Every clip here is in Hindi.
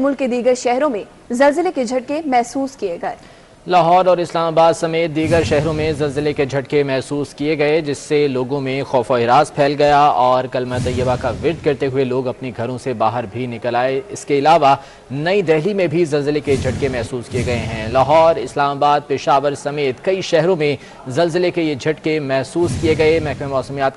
मुल्क के दीगर शहरों में जलजिले के झटके महसूस किए गए। लाहौर और इस्लामाबाद समेत दीगर शहरों में जल्जले के झटके महसूस किए गए, जिससे लोगों में खौफ हिरास फैल गया और कलमा तयबा का विरद करते हुए लोग अपने घरों से बाहर भी निकल आए। इसके अलावा नई दिल्ली में भी जल्जले के झटके महसूस किए गए हैं। लाहौर, इस्लामाबाद, पेशावर समेत कई शहरों में जल्जले के ये झटके महसूस किए गए। महकमे मौसमियात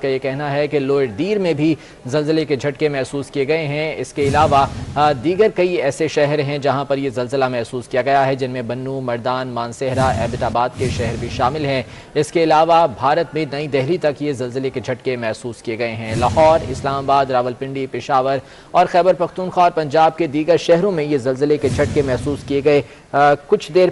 का ये कहना है कि लोअर दीर में भी जल्जले के झटके महसूस किए गए हैं। इसके अलावा दीगर कई ऐसे शहर हैं जहाँ पर यह जल्जला महसूस किया गया है, जिनमें बन्नू, मर्दान मानसेहरा एबटाबाद के शहर भी शामिल हैं। इसके अलावा भारत में नई दहली तक ये जल्जले के झटके महसूस किए गए हैं। लाहौर इस्लामाबाद रावलपिंडी पेशावर और खैबर पख्तूनख्वा और पंजाब के दीगर शहरों में ये जल्जले के झटके महसूस किए गए। आ, कुछ देर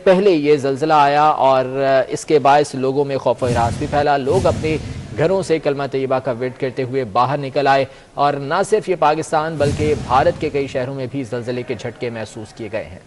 पहले ये जल्जला आया और इसके बायस लोगों में खौफ हरास भी फैला। लोग अपने घरों से कलमा तयबा का वेट करते हुए बाहर निकल आए और न सिर्फ़ ये पाकिस्तान बल्कि भारत के कई शहरों में भी जल्जले के झटके महसूस किए गए हैं।